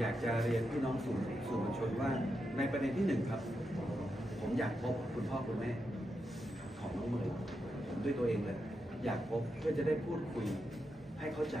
อยากจะเรียนพี่น้องสื่อสื่อมวลชนว่าในประเด็นที่หนึ่งครับ ผมอยากพบคุณพ่อคุณแม่ของน้องเมย์ผมด้วยตัวเองเลย อยากพบเพื่อจะได้พูดคุยให้เข้าใจ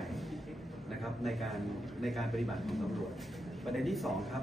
นะครับในการในการปฏิบัติของตำรวจ ประเด็นที่สองครับ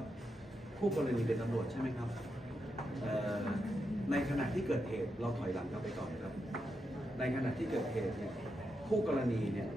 ผู้กรณีเป็นตำรวจใช่ไหมครับในขณะที่เกิดเหตุเราถอยหลังกลับไปก่อนครับ ในขณะที่เกิดเหตุเนี่ยผู้กรณีเนี่ย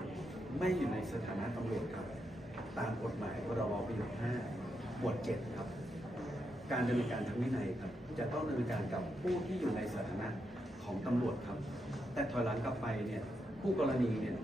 ไม่อยู่ในสถานะตำรวจครับ ตามกฎหมายพรบปี65หมวด7ครับ การดำเนินการทางวินัยครับ จะต้องดำเนินการกับผู้ที่อยู่ในสถานะของตำรวจครับ แต่ถอยหลังกลับไปเนี่ยผู้กรณีเนี่ย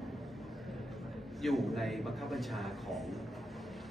อยู่ในบังคับบัญชาของ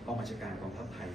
กองบัญชาการกองทัพไทย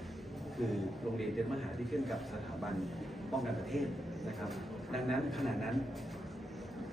คือโรงเรียนเตรียมมหาที่ขึ้นกับสถาบันป้องกันประเทศนะครับ ดังนั้นขณะนั้น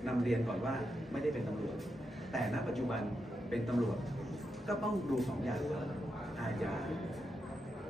นำเรียนก่อนว่าไม่ได้เป็นตำรวจ แต่ณปัจจุบันเป็นตำรวจก็ต้องดูสองอย่างครับ อาญา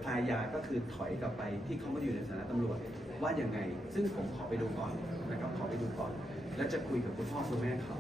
อาญาก็คือถอยกลับไปที่เขามาอยู่ในฐานะตำรวจว่าอยังไง ซึ่งผมขอไปดูก่อนนะครับขอไปดูก่อน แล้วจะคุยกับคุณพ่อคุณแม่เขา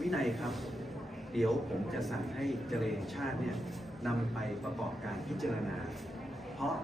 วินัยครับ เดี๋ยวผมจะสั่งให้เจริญชาติเนี่ยนำไปประกอบการพิจารณา เพราะ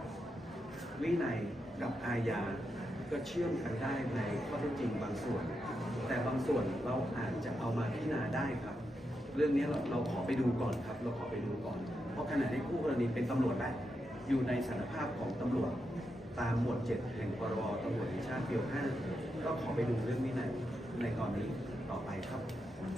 วินัยกับอาญาก็เชื่อมกันได้ในข้อเท็จจริงบางส่วน แต่บางส่วนเราอาจจะเอามาพ รื่องนี้เราเราขอไปดูก่อนครับ เราขอไปดูก่อน เพราะขณะที่คู่กรณีเป็นตำรวจแล้วอยู่ในสถานภาพของตำรวจตามหมวด 7 แห่งพรบตำรวจแห่งชาติปี5ก็ขอไปดูเรื่องวินัยในตอนนี้ต่อไปครับ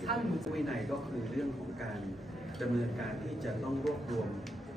ท่านวินัยก็คือเรื่องของการดำเนินการที่จะต้องรวบรวม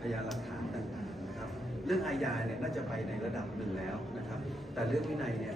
พยานหลักฐานต่างๆนะครับ เรื่องอาญาเนี่ยน่าจะไปในระดับหนึ่งแล้วนะครับ แต่เรื่องวินัยเนี่ย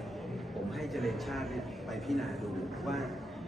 ผมให้เจริญชาติเนี่ยไปพิจารณาดูว่า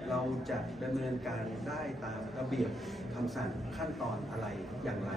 เราจะดำเนินการได้ตามระเบียบคำสั่งขั้นตอนอะไรอย่างไร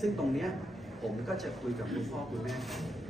ซึ่งตรงเนี้ยผมก็จะคุยกับคุณพ่อคุณแม่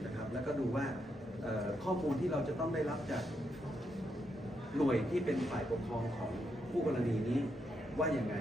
นะครับ แล้วก็ดูว่าข้อมูลที่เราจะต้องได้รับจากหน่วยที่เป็นฝ่ายปกครองของผู้กรณีนี้ว่าอย่างไง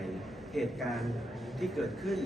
เหตุการณ์ที่เกิดขึ้น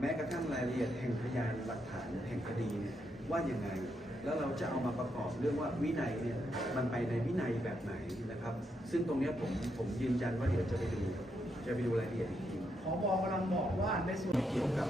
แม้กระทั่งรายละเอียดแห่งพยานหลักฐานแห่งคดีเนี่ยว่าอย่างไง แล้วเราจะเอามาประกอบเรื่องว่าวินัยเนี่ยมันไปในวินัยแบบไหนนะครับ ซึ่งตรงเนี้ยผมผมยืนยันว่าเดี๋ยวจะไปดูจะไปดูรายละเอียดอีกทีผบอกำลังบอกว่าในส่วนเกี่ยวกับ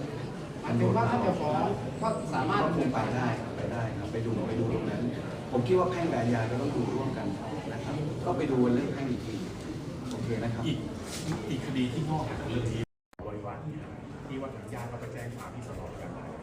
หมายถึงว่าถ้าจะฟ้องก็สามารถก็คงไปได้ครับไปได้ครับไปดูไปดูตรงนั้น ผมคิดว่าแพ่งกับอาญาก็ต้องดูร่วมกันนะครับ ก็ไปดูเรื่องแพ่งอีกทีโอเคนะครับอีกอีกคดีที่งอกจากเรื่องนี้บริวารที่ว่าทางญาติเขาไปแจ้งความที่สนกันครับ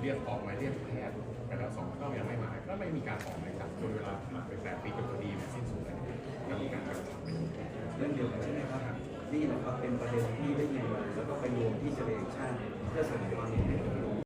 เรียกออกหมายเรียกแพทย์แต่ละสองก็ยังไม่มาก็ไม่มีการออกหมายจับจนเวลาผ่านไปแปดปีจนคดีเนี่ยสิ้นสุดแล้วก็มีการกระทำไปเรื่องเดียวกันใช่ไหมครับนี่แหละครับเป็นประเด็นที่ได้ยินมาแล้วก็ไปรวมที่เฉลยชาติเพื่อเสนอความเห็นในตรงนี้